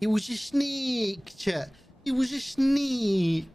He was a sneak, chat. He was a sneak.